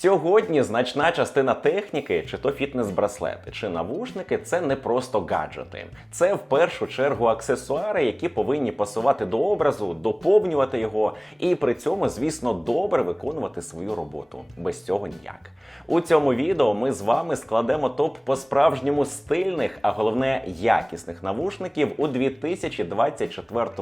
Сьогодні значна частина техніки, чи то фітнес-браслети, чи навушники, це не просто гаджети. Це в першу чергу аксесуари, які повинні пасувати до образу, доповнювати його, і при цьому, звісно, добре виконувати свою роботу. Без цього ніяк. У цьому відео ми з вами складемо топ по справжньому стильних, а головне якісних навушників у 2024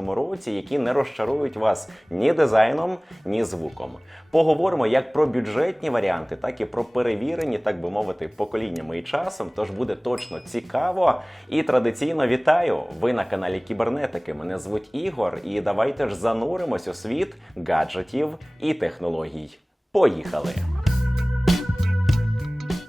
році, які не розчарують вас ні дизайном, ні звуком. Поговоримо як про бюджетні варіанти, так і про перевірені, так би мовити, поколіннями і часом. Тож буде точно цікаво. І традиційно вітаю! Ви на каналі Кібернетики. Мене звуть Ігор, і давайте ж зануримось у світ гаджетів і технологій. Поїхали!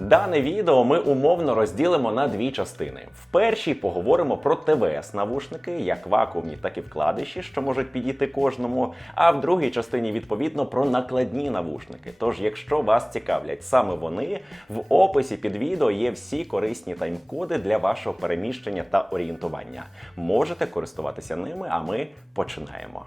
Дане відео ми умовно розділимо на дві частини. В першій поговоримо про ТВС навушники, як вакуумні, так і вкладиші, що можуть підійти кожному. А в другій частині відповідно про накладні навушники. Тож, якщо вас цікавлять саме вони, в описі під відео є всі корисні тайм-коди для вашого переміщення та орієнтування. Можете користуватися ними, а ми починаємо.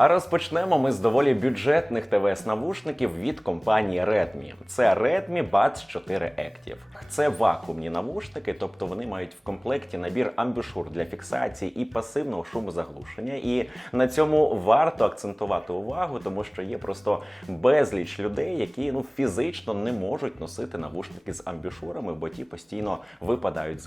А розпочнемо ми з доволі бюджетних ТВС-навушників від компанії Redmi. Це Redmi Buds 4 Active. Це вакуумні навушники, тобто вони мають в комплекті набір амбушур для фіксації і пасивного шумозаглушення. І на цьому варто акцентувати увагу, тому що є просто безліч людей, які ну фізично не можуть носити навушники з амбушурами, бо ті постійно випадають з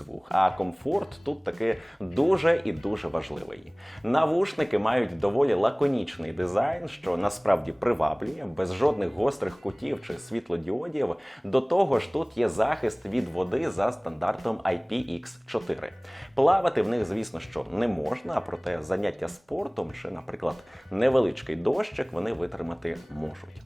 вух. А комфорт тут таки дуже і дуже важливий. Навушники мають доволі лаконічний дизайн, що насправді приваблює, без жодних гострих кутів чи світлодіодів. До того ж, тут є захист від води за стандартом IPX4. Плавати в них, звісно, що не можна, проте заняття спортом чи, наприклад, невеличкий дощик вони витримати можуть.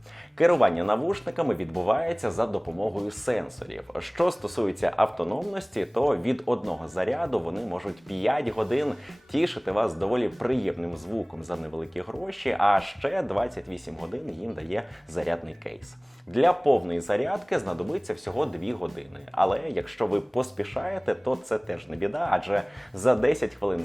Керування навушниками відбувається за допомогою сенсорів. Що стосується автономності, то від одного заряду вони можуть 5 годин тішити вас доволі приємним звуком за невеликі гроші, а ще 28 годин їм дає зарядний кейс. Для повної зарядки знадобиться всього 2 години. Але якщо ви поспішаєте, то це теж не біда, адже за 10 хвилин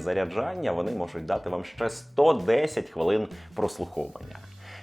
заряджання вони можуть дати вам ще 110 хвилин прослуховування.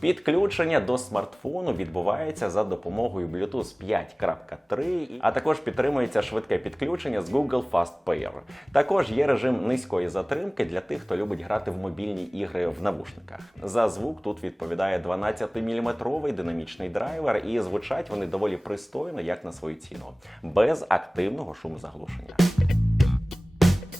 Підключення до смартфону відбувається за допомогою Bluetooth 5.3, а також підтримується швидке підключення з Google Fast Pair. Також є режим низької затримки для тих, хто любить грати в мобільні ігри в навушниках. За звук тут відповідає 12-мм динамічний драйвер, і звучать вони доволі пристойно, як на свою ціну, без активного шумозаглушення.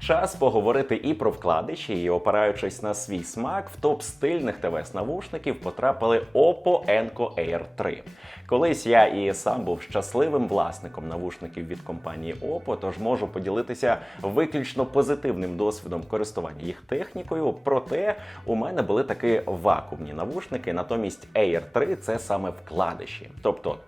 Час поговорити і про вкладиші, і опираючись на свій смак, в топ стильних ТВС навушників потрапили Oppo Enco Air 3. Колись я і сам був щасливим власником навушників від компанії Oppo, тож можу поділитися виключно позитивним досвідом користування їх технікою. Проте у мене були такі вакуумні навушники, натомість Air 3 це саме вкладиші. Тобто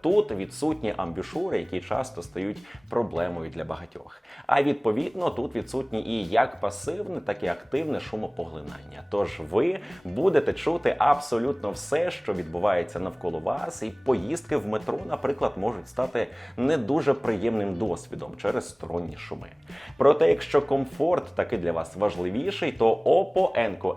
тут відсутні амбушури, які часто стають проблемою для багатьох. А відповідно тут відсутні і як пасивне, так і активне шумопоглинання. Тож ви будете чути абсолютно все, що відбувається навколо вас, і поїздки в метро, наприклад, можуть стати не дуже приємним досвідом через сторонні шуми. Проте, якщо комфорт таки для вас важливіший, то Oppo Enco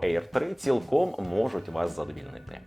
Air 3 цілком можуть вас задовільнити.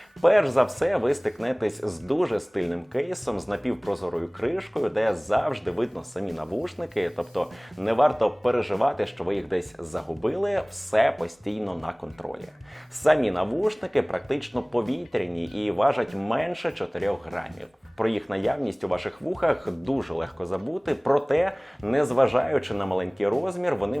Перш за все, ви стикнетесь з дуже стильним кейсом з напівпрозорою кришкою, де завжди видно самі навушники, тобто не варто переживати, що ви їх десь загубили, все постійно на контролі. Самі навушники практично повітряні і важать менше 4 грамів. Про їх наявність у ваших вухах дуже легко забути, проте, незважаючи на маленький розмір, вони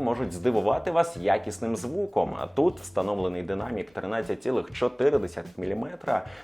можуть здивувати вас якісним звуком. А тут встановлений динамік 13,4 мм,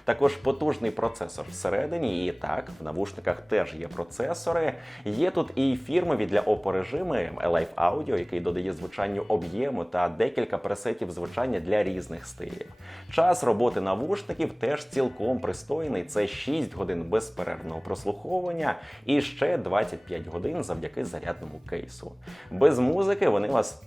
також потужний процесор всередині. І так, в навушниках теж є процесори. Є тут і фірмові для Oppo режими Live Audio, який додає звучанню об'єму та декілька пресетів звучання для різних стилів. Час роботи навушників теж цілком пристойний. Це 6 годин безперервного прослуховування і ще 25 годин завдяки зарядному кейсу. Без музики вони вас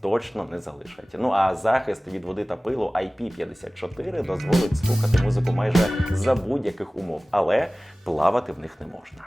точно не залишать. Ну а захист від води та пилу IP54 дозволить слухати музику майже за будь-яких умов, але плавати в них не можна.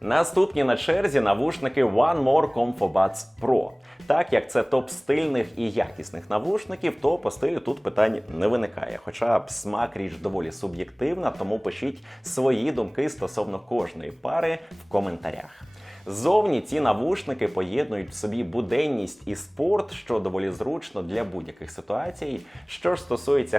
Наступні на черзі навушники One More Comfort Buds Pro. Так як це топ стильних і якісних навушників, то по стилю тут питань не виникає. Хоча смак річ доволі суб'єктивна, тому пишіть свої думки стосовно кожної пари в коментарях. Ззовні ці навушники поєднують в собі буденність і спорт, що доволі зручно для будь-яких ситуацій. Що ж стосується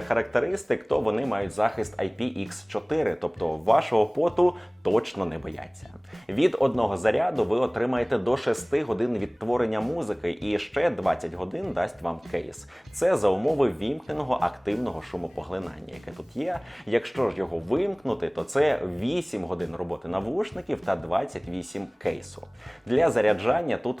характеристик, то вони мають захист IPX4, тобто вашого поту точно не бояться. Від одного заряду ви отримаєте до 6 годин відтворення музики, і ще 20 годин дасть вам кейс. Це за умови вімкненого активного шумопоглинання, яке тут є. Якщо ж його вимкнути, то це 8 годин роботи навушників та 28 кейсу. Для заряджання тут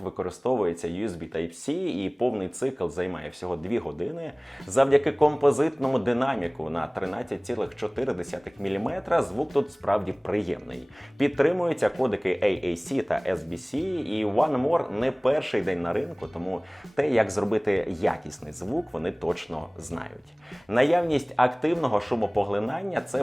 використовується USB Type-C і повний цикл займає всього 2 години. Завдяки композитному динаміку на 13,4 мм звук тут справді приємний. Підтримуються кодики AAC та SBC, і One More не перший день на ринку, тому те, як зробити якісний звук, вони точно знають. Наявність активного шумопоглинання це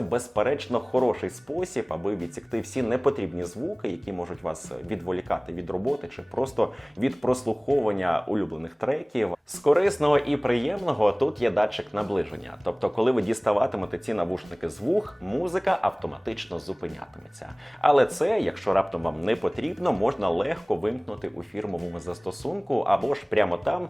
безперечно хороший спосіб, аби відсікти всі непотрібні звуки, які можуть вас відволікати від роботи чи просто від прослуховування улюблених треків. З корисного і приємного тут є датчик наближення. Тобто, коли ви діставатимете ці навушники з вух, музика автоматично зупинятиметься. Але це, якщо раптом вам не потрібно, можна легко вимкнути у фірмовому застосунку або ж прямо там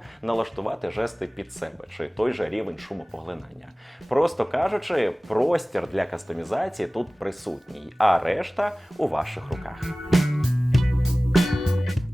налаштувати жести під себе чи той же рівень шумопоглинання. Просто кажучи, простір для кастомізації тут присутній, а решта у ваших руках.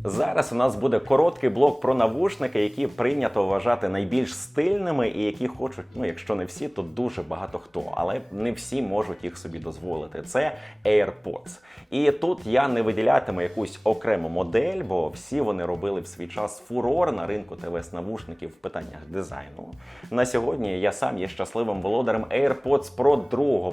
Зараз у нас буде короткий блок про навушники, які прийнято вважати найбільш стильними, і які хочуть, ну якщо не всі, то дуже багато хто, але не всі можуть їх собі дозволити. Це AirPods. І тут я не виділятиму якусь окрему модель, бо всі вони робили в свій час фурор на ринку ТВС навушників в питаннях дизайну. На сьогодні я сам є щасливим володарем AirPods Pro другого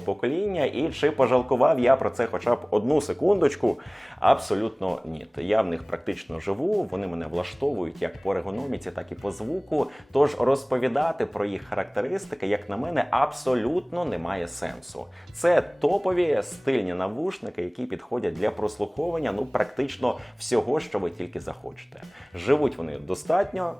покоління, і чи пожалкував я про це хоча б одну секундочку? Абсолютно ні. Я в них практично живу, вони мене влаштовують як по ергономіці, так і по звуку. Тож розповідати про їх характеристики, як на мене, абсолютно немає сенсу. Це топові стильні навушники, які підходять для прослуховування ну практично всього, що ви тільки захочете. Живуть вони достатньо,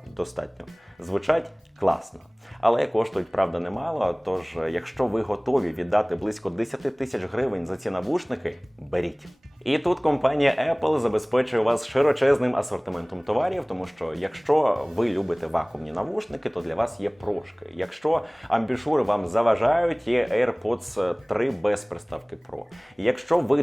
достатньо, звучать класно. Але коштують, правда, немало. Тож, якщо ви готові віддати близько 10 тисяч гривень за ці навушники, беріть. І тут компанія Apple забезпечує вас широчезним асортиментом товарів, тому що якщо ви любите вакуумні навушники, то для вас є прошки. Якщо амбішури вам заважають, є AirPods 3 без приставки Pro. Якщо ви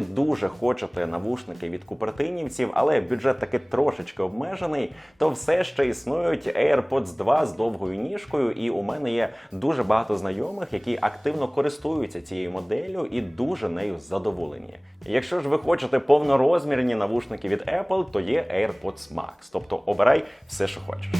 дуже хочете навушники від купертинівців, але бюджет таки трошечки обмежений, то все ще існують AirPods 2 з довгою ніжкою, і у мене є дуже багато знайомих, які активно користуються цією моделлю і дуже нею задоволені. Якщо ж ви хочете повнорозмірні навушники від Apple, то є AirPods Max. Тобто обирай все, що хочеш.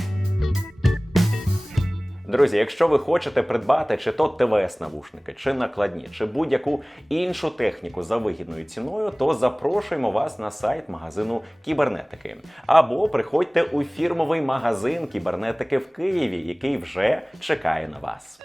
Друзі, якщо ви хочете придбати чи то ТВС навушники, чи накладні, чи будь-яку іншу техніку за вигідною ціною, то запрошуємо вас на сайт магазину кібернетики. Або приходьте у фірмовий магазин кібернетики в Києві, який вже чекає на вас.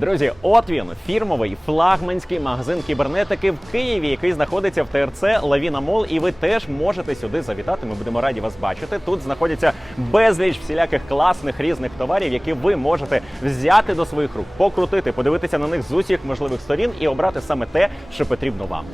Друзі, от він фірмовий флагманський магазин кібернетики в Києві, який знаходиться в ТРЦ Лавіна Мол. І ви теж можете сюди завітати. Ми будемо раді вас бачити. Тут знаходяться безліч всіляких класних різних товарів, які ви можете взяти до своїх рук, покрутити, подивитися на них з усіх можливих сторін і обрати саме те, що потрібно вам.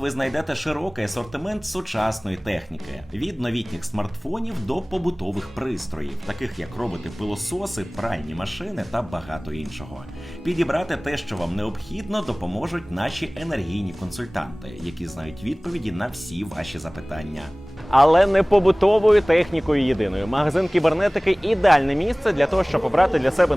Ви знайдете широкий асортимент сучасної техніки від новітніх смартфонів до побутових пристроїв, таких як роботи-пилососи, пральні машини та багато іншого. Підібрати те, що вам необхідно, допоможуть наші енергійні консультанти, які знають відповіді на всі ваші запитання. Але не побутовою технікою єдиною. Магазин кібернетики ідеальне місце для того, щоб обрати для себе,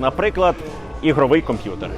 наприклад, ігровий комп'ютер.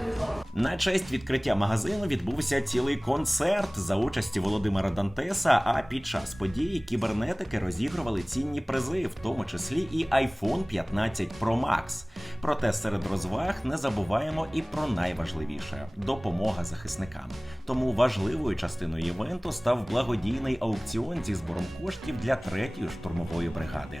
На честь відкриття магазину відбувся цілий концерт за участі Володимира Дантеса. А під час події кібернетики розігрували цінні призи, в тому числі і iPhone 15 Pro Max. Проте серед розваг не забуваємо і про найважливіше допомога захисникам. Тому важливою частиною івенту став благодійний аукціон зі збором коштів для третьої штурмової бригади.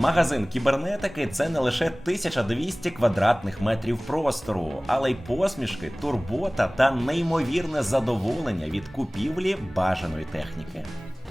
Магазин кібернетики це не лише 1200 квадратних метрів простору, але й посмішки, турбота та неймовірне задоволення від купівлі бажаної техніки.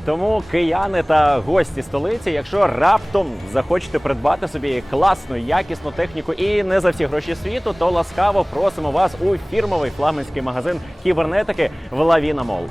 Тому кияни та гості столиці, якщо раптом захочете придбати собі класну, якісну техніку і не за всі гроші світу, то ласкаво просимо вас у фірмовий флагманський магазин кібернетики в Лавіна Мол.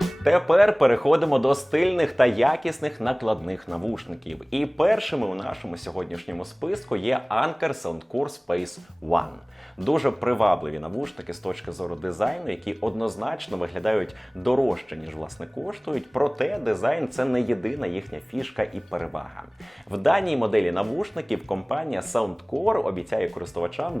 Тепер переходимо до стильних та якісних накладних навушників. І першими у нашому сьогоднішньому списку є Anker Soundcore Space One. Дуже привабливі навушники з точки зору дизайну, які однозначно виглядають дорожче, ніж власне коштують. Проте дизайн це не єдина їхня фішка і перевага. В даній моделі навушників компанія Soundcore обіцяє користувачам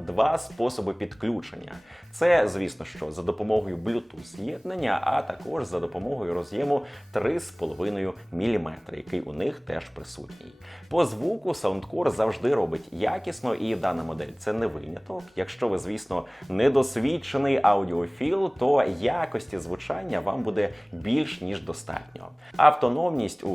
два способи підключення. Це, звісно, що за допомогою Bluetooth з'єднання, а також за допомогою роз'єму 3,5 мм, який у них теж присутній. По звуку Soundcore завжди робить якісно, і дана модель це не виняток. Якщо ви, звісно, недосвідчений аудіофіл, то якості звучання вам буде більш ніж достатньо. Автономність у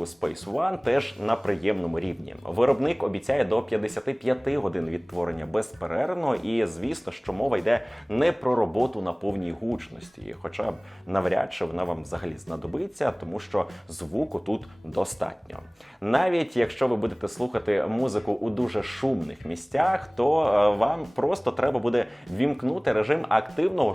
Space One теж на приємному рівні. Виробник обіцяє до 55 годин відтворення безперервно, і звісно, що мова йде не про роботу на повній гучності, хоча б навряд чи вона вам взагалі знадобиться, тому що звуку тут достатньо. Навіть якщо ви будете слухати музику у дуже шумних місцях, то е, вам просто треба буде вімкнути режим активного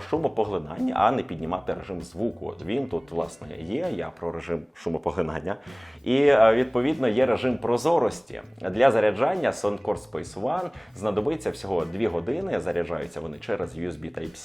шумопоглинання, а не піднімати режим звуку. От він тут власне є. Я про режим шумопоглинання, і е, відповідно є режим прозорості для заряджання. Soundcore Space One знадобиться всього 2 години. Заряджаються вони через USB Type-C.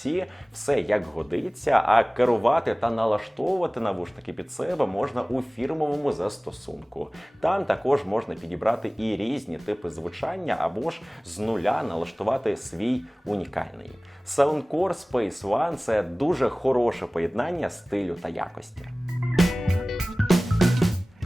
Все як годиться. А керувати та налаштовувати навушники під себе можна у фірмовому застосунку. Там також можна підібрати і різні типи звучання або ж з нуля налаштувати свій унікальний. Soundcore Space One – це дуже хороше поєднання стилю та якості.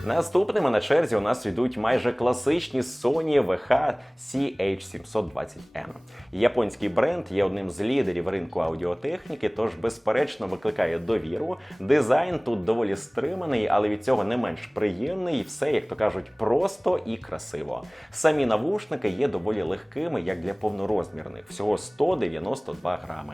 Наступними на черзі у нас йдуть майже класичні Sony VH CH720M. Японський бренд є одним з лідерів ринку аудіотехніки, тож безперечно викликає довіру. Дизайн тут доволі стриманий, але від цього не менш приємний. І все, як то кажуть, просто і красиво. Самі навушники є доволі легкими, як для повнорозмірних, всього 192 грами.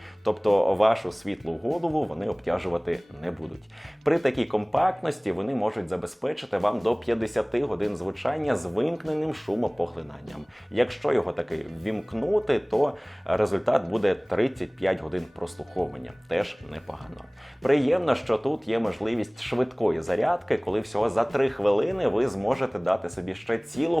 Тобто вашу світлу голову вони обтяжувати не будуть. При такій компактності вони можуть забезпечити вам до 50 годин звучання з вимкненим шумопоглинанням. Якщо його таки вімкнути, то результат буде 35 годин прослуховування. Теж непогано. Приємно, що тут є можливість швидкої зарядки, коли всього за 3 хвилини ви зможете дати собі ще цілу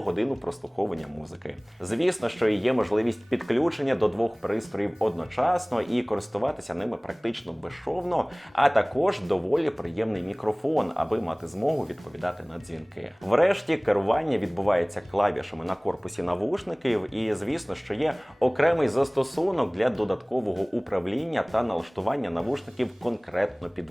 годину прослуховування музики. Звісно, що є можливість підключення до двох пристроїв одночасно і користуватися ними практично безшовно, а також доволі приємний мікрофон, аби мати змогу відповідати на дзвінки. Врешті керування відбувається клавішами на корпусі навушників, і звісно, що є окремий застосунок для додаткового управління та налаштування навушників конкретно під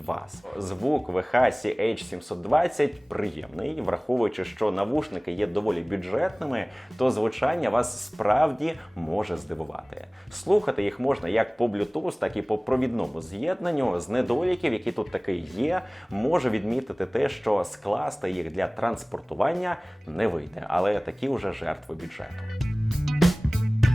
вас. Звук VH CH720 приємний, враховуючи, що навушники є доволі бюджетними, то звучання вас справді може здивувати. Слухати їх можна як по Bluetooth, так і по провідному з'єднанню. З недоліків, які тут таки є, можу відмітити те, що скласти їх для транспортування не вийде, але такі вже жертви бюджету.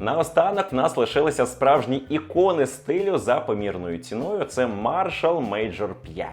Наостанок в нас лишилися справжні ікони стилю за помірною ціною. Це Marshall Major 5.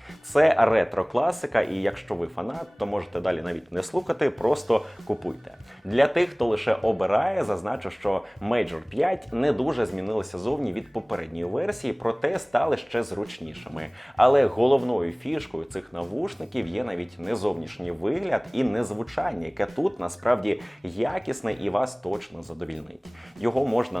Це ретро-класика, і якщо ви фанат, то можете далі навіть не слухати, просто купуйте. Для тих, хто лише обирає, зазначу, що Major 5 не дуже змінилися зовні від попередньої версії, проте стали ще зручнішими. Але головною фішкою цих навушників є навіть не зовнішній вигляд і не звучання, яке тут насправді якісне і вас точно задовільнить. Його можна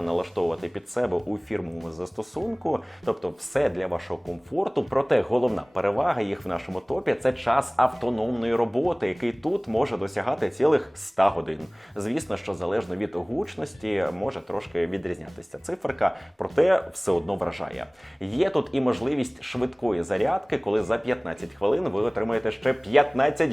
налаштовувати під себе у фірмовому застосунку, тобто все для вашого комфорту. Проте головна перевага їх в нашому топі це час автономної роботи, який тут може досягати цілих 100 годин. Звісно, що залежно від гучності може трошки відрізнятися циферка, проте все одно вражає. Є тут і можливість швидкої зарядки, коли за 15 хвилин ви отримаєте ще 15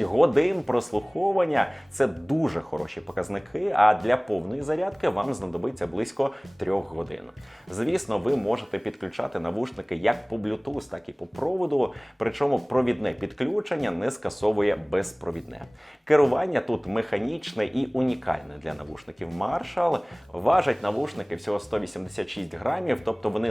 годин прослуховування. Це дуже хороші показники. А для повної зарядки вам знадобиться близько 3 годин. Звісно, ви можете підключати навушники як по Bluetooth, так і по проводу. Причому провідне підключення не скасовує безпровідне. Керування тут механічне і унікальне для навушників Marshall. Важать навушники всього 186 грамів, тобто вони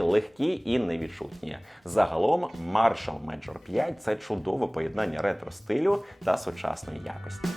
легкі і невідчутні. Загалом Marshall Major 5 це чудове поєднання ретро стилю та сучасної якості.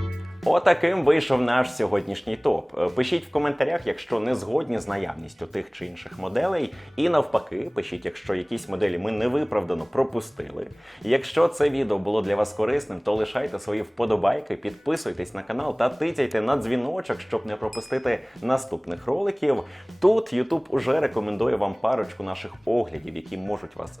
Отаким вийшов наш сьогоднішній топ. Е, Пишіть в коментарях, якщо не згодні з наявністю тих чи інших моделей. І навпаки, пишіть, якщо якісь моделі ми невиправдано пропустили. Якщо це відео було для вас корисним, то лишайте свої вподобайки, підписуйтесь на канал та тицяйте на дзвіночок, щоб не пропустити наступних роликів. Тут YouTube уже рекомендує вам парочку наших оглядів, які можуть вас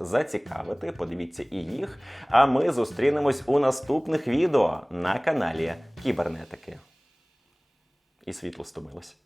зацікавити. Подивіться і їх. А ми зустрінемось у наступних відео на каналі Кібернетики. І світло стомилось.